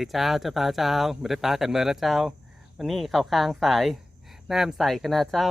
ดีเจ้าเจ้าปลาเจ้าไม่ได้ปลากันเมื่อแล้วเจ้า วันนี้เขาข้างสายน้ำใสขนาดเจ้า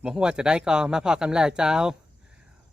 หมอว่าจะได้กอมาพอกำแรกเจ้า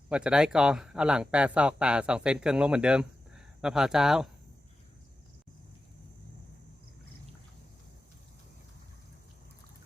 ว่าจะได้กอเอาหลังแปรซอกตาสองเซนเกิงลงเหมือนเดิม มาพอเจ้า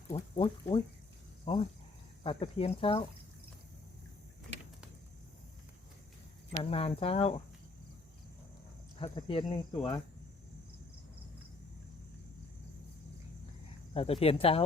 โอ๊ยโอ๊ยโอ๊ยโอ๊ยปลาตะเพียนเจ้านานๆเจ้าปลาตะเพียนหนึ่งตัวปลาตะเพียนเจ้า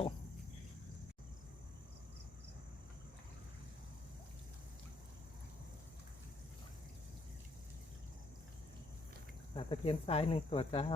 ปลาตะเพียนซ้ายหนึ่งตัวเจ้า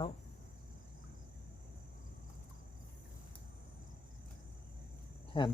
แถม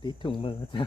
ติดถุงมือเจ้า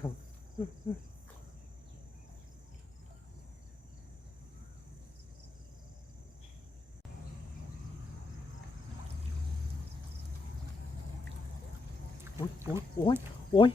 อ้ยโอ้ยโอ้ยโอ้ย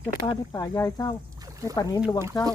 เจ้าป้าได้ป่าใหญ่เจ้าได้ป่านิ้นระวังเจ้า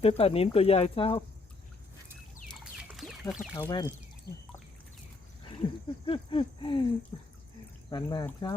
ได้ป่านิ้นตัวใหญ่เจ้าแล้วก็เท้าแว่นมันมาเจ้า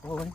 โอ้ย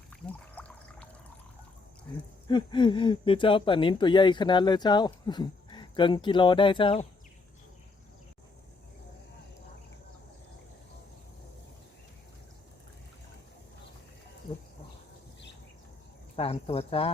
นี่เจ้าป่านิ้นตัวใหญ่ขนาดเลยเจ้า เกินกิโลได้เจ้าามตัวเจ้า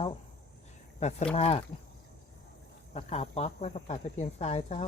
ปลาสลากปลาขาป๊อกแล้วก็ปลาตะเพียนทรายเจ้า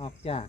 ออกจาก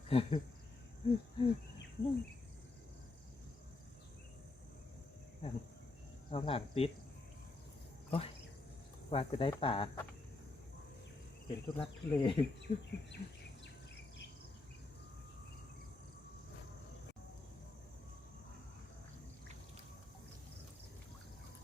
เอาหลังติดโอ๊ยกว่าจะได้ป่า เห็นทุลักทุเล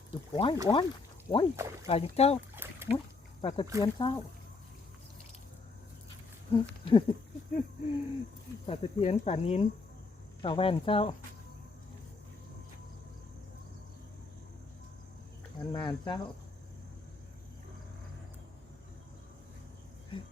โอ้ยโอ้ยโอ้ยปลาอย่างเจ้าปลาตะเพียนเจ้าปลาตะเพียนปลานินปลาแว่นเจ้า นานๆเจ้า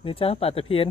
นี่เจ้าปลาตะเพียน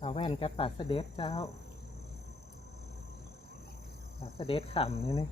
ปลาแว่นกับปลาเสด็จเจ้าปลาเสด็จขำนี่นี่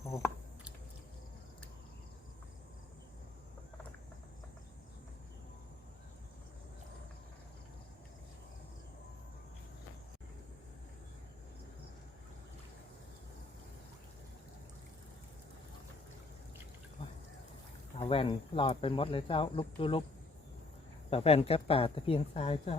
โอ้ แว่นหลอดไปหมดเลยเจ้าลุกดูลุกปลาแว่นกับปลาตะเพียนทรายเจ้า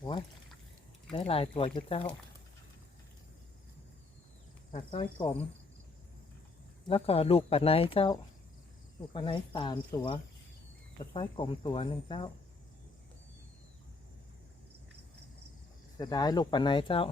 โอ้ยได้ลายตัวเจ้า ปลาสร้อยกลม แล้วก็ลูกปลาไนเจ้า ลูกปลาไนสามตัวปลาสร้อยกลมตัวหนึ่งเจ้าเสียดายลูกปลาไนเจ้า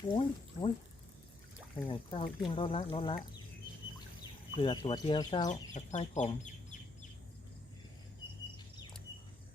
โอ้ยโอ้ยเป็นไงเจ้ายิ่งลดละลดละเหลือตัวเดียวเจ้ากับไส้ผม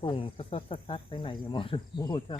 ปุ่งซัดซัดซัดซัดไปไหนอย่ามองหมูเจ้า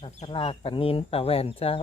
ปลาสลากปลานินปลาแหวนเจ้า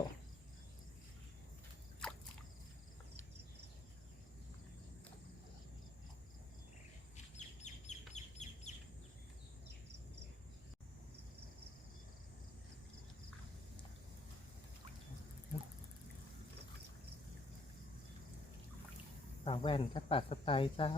าแว่นกระปัดสไตล์เจ้า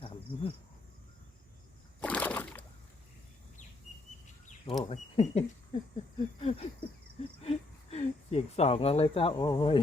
ถามโอ้ย เสียงสองกันเลยเจ้า โอ้ย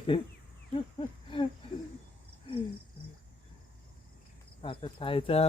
ปัดสไตล์เจ้า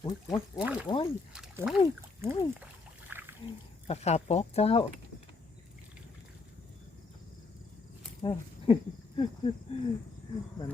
โอ้ยโอ้ยโอ้ยโอ้ยโอ้ยโอ้ยราคาป๊กเจ้า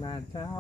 นานเจ้า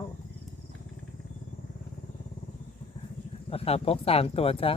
ราคาโป๊กสามตัวเจ้า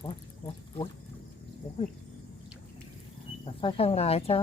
โอ้ยโอ้ยโอ้ยโอ้ยตัดไส้ข้างลายเจ้า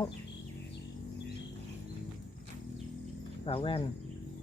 สาวแว่น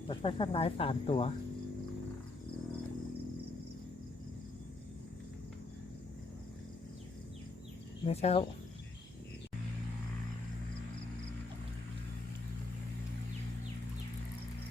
เปิดไฟข้างร้ายสามตัว ไม่เช่า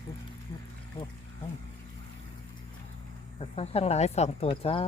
โอ้โอ้เปิดไฟข้างร้ายสองตัวเจ้า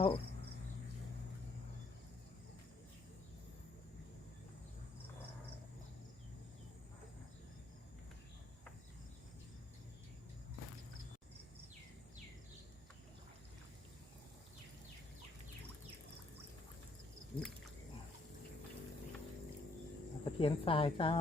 เพียนทรายเจ้า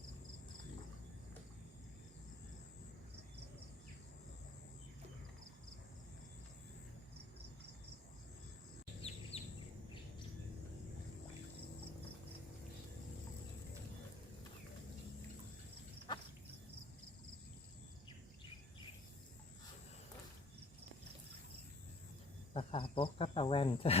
ราคาโป๊กกับตะแว่นเจ้า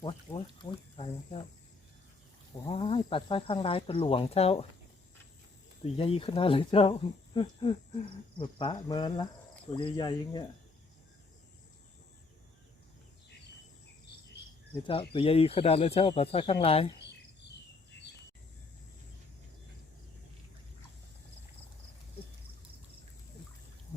โอ๊ยโอ๊ยโอ๊ยไปแล้ว เจ้าว้ายปัดสร้อยข้างร้ายตัวหลวงเจ้าตัวใหญ่ขนาดเลยเจ้าเหมือนปะเมินละตัวใหญ่ๆอย่างเงี้ยนี่เจ้าตัวใหญ่ขนาดเลยเจ้าปัดสร้อยข้างร้าย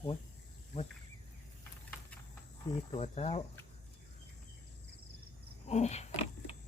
โอ๊ยโอ๊ยสี่ตัวเจ้า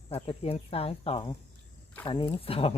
ปลาตะเพียนซ้ายสองปลานิ้นสอง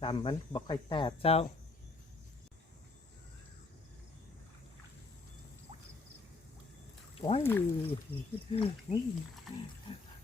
จำมันบอกใครแตกเจ้าโอ้ย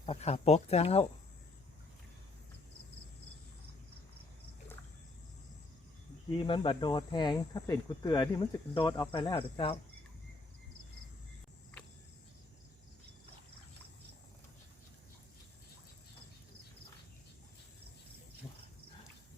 ปลาขาโป๊กเจ้า ที่มันบัดโดดแทง ถ้าเป็นกูเตือนี่มันจะโดดออกไปแล้วเด้อเจ้า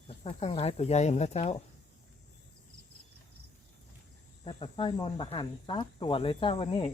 ปัดสร้อยข้างร้ายตัวใหญ่เห็นแล้วเจ้า แต่ปัดสร้อยมนบะหันซักตัวเลยเจ้าวันนี้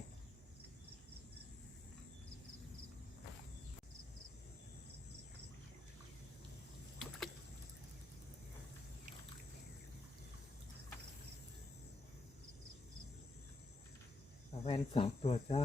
แวนสองตัวเจ้า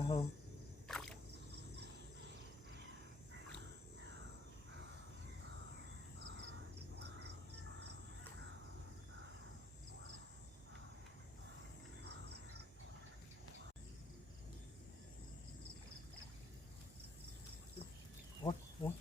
โอ๊ยโอ๊ย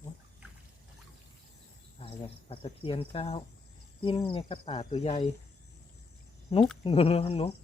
โอ๊ยตายเลยปลาตะเพียนเจ้ากินเนี่ยกระป่าตัวใหญ่ นุกนุกนุก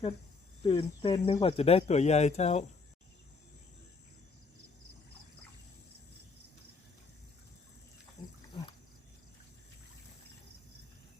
ก็ตื่นเต้นนึกว่าจะได้ตัวใหญ่เจ้า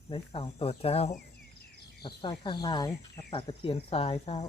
ได้สองตัวเจ้าปัดทรายข้างลายกับปัดตะเพียนทรายเจ้า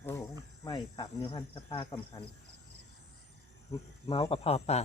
โอ้ไม่ขับนิ้วพันจะปลากำพัน เมาส์กับพ่อป่า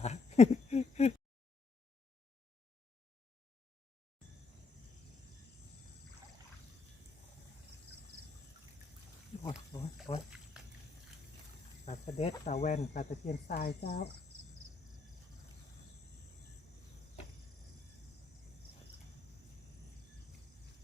เด็ดปลาแว่นปลาตะเพียนทรายเจ้า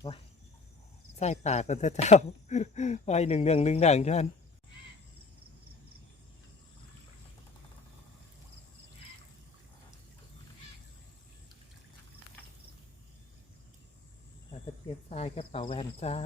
ว้ายใส่ปากกันเถอะเจ้าไว้หนึ่งเนืองหนึ่งหนังท่านปลาตะเพียนทรายกับปลาแว่นเจ้า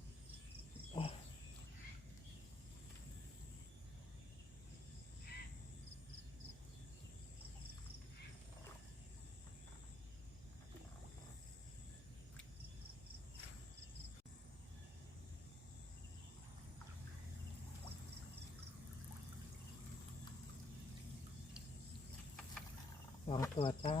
สองตัวเจ้า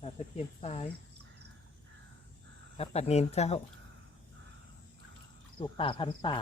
ปลาตะเพียนทรายครับปัดนินเจ้าลูกป่าพันป่า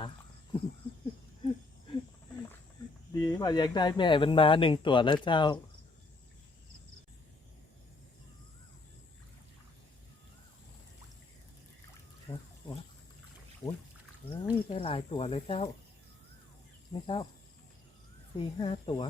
ดีว่าอยากได้แม่มันมาหนึ่งตัวแล้วเจ้าโอ้ยโอ้ยโอ้ยได้หลายตัวเลยเจ้านี่เจ้าสี่ห้าตัว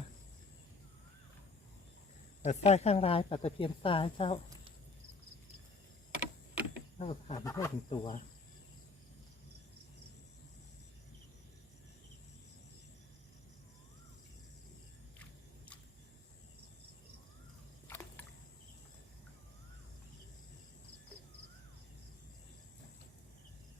แต่ไส้ข้างร้ายปัตตะเพียนทรายเจ้าถ้าแบบขาดไม่ถึงตัว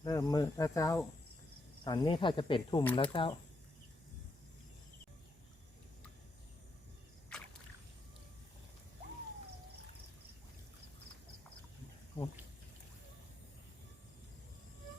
เริ่มมือแล้วเจ้า ตอนนี้ถ้าจะเป็นทุ่มแล้วเจ้า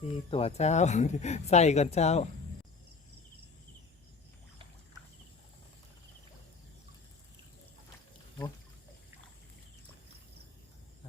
สี่ตัวเจ้า ใส่ก่อนเจ้า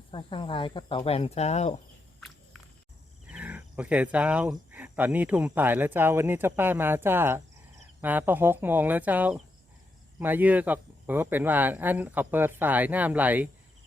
ใส่ข้างลายก็ต่อแวนเจ้า โอเคเจ้า ตอนนี้ทุ่มป่ายแล้วเจ้า วันนี้เจ้าป้ามาจ้า มาประหกโมงแล้วเจ้า มายื้อก็เออเป็นว่าอันเขาเปิดสายน้ำไหล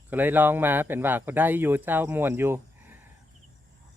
ก็เลยลองมาเป็นว่าก็ได้อยู่เจ้ามวนอยู่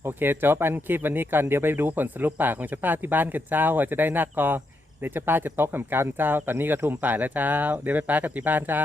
โอเคจบอันคลิปวันนี้ก่อนเดี๋ยวไปดูผลสรุปป่าของเจ้าป้าที่บ้านกันเจ้าว่าจะได้นักกอเดี๋ยวเจ้าป้าจะตกับกันเจ้า ตอนนี้ก็ทุ่มป่าแล้วเจ้า เดี๋ยวไปป้ากันที่บ้านเจ้า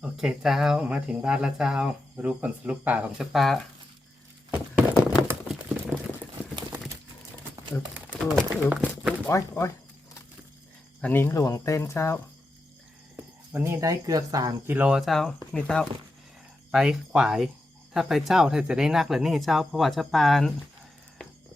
โอเคเจ้ามาถึงบ้านแล้วเจ้าดูผลสรุปป่าของเจ้าป้าอึบอึบอึบอึบโอ้ยโอ้ยอันนี้หลวงเต้นเจ้า วันนี้ได้เกือบสามกิโลเจ้านี่เจ้า ไปขวาย ถ้าไปเจ้าเธอจะได้นักเหรือนี่เจ้าเพราะว่าจ้าปาน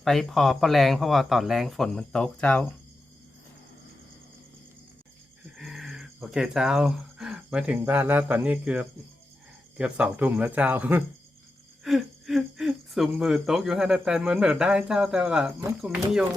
ไปพอปลาแรงเพราะว่าตอนแรงฝนมันตกเจ้า โอเคเจ้า มาถึงบ้านแล้วตอนนี้เกือบเกือบสองทุ่มแล้วเจ้าสุมมือตกอยู่ฮะแต่มันเหมือนได้เจ้าแต่ว่ามันก็มีอยู่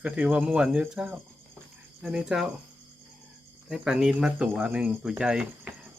ก็ถือว่าม่วนอยู่เจ้าอันนี้เจ้า ได้ปลานินมาตัวหนึ่งตัวใหญ่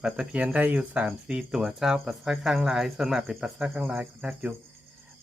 ปลาตะเพียนได้อยู่สามสี่ตัวเจ้าปลาซ่าข้างลายส่วนมากเป็นปลาซ่าข้างลายก็นักอยู่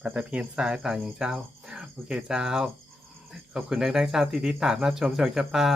ปลาตะเพียนซ้ายต่างอย่างเจ้า โอเคเจ้า ขอบคุณดังๆเจ้าที่ติดตามมาชมชมเจ้าป้า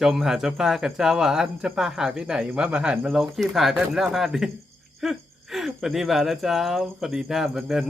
จมหาเจ้าป้ากับเจ้าว่าอันเจ้าป้าหายไปไหนมามาหันมาลงขี้ผายได้แล้วมาดิวันนี้มาแล้วเจ้าพอดีหน้ามันเดิน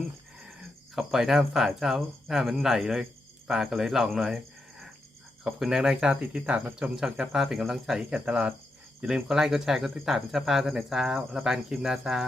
ขับไปหน้าฝ่าเจ้าหน้ามันไหลเลยปลาก็เลยลองหน่อยขอบคุณนักนักเจ้าที่ติดตามมาชมช่องเจ้าป้าเป็นกำลังใจให้แก่ตลอด อย่าลืมกดไลค์กดแชร์กดติดตามเป็นเจ้าพาท่านไหนเช้าระบานคลิปหน้าเช้า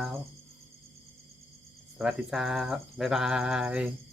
สวัสดีเช้า บ๊ายบาย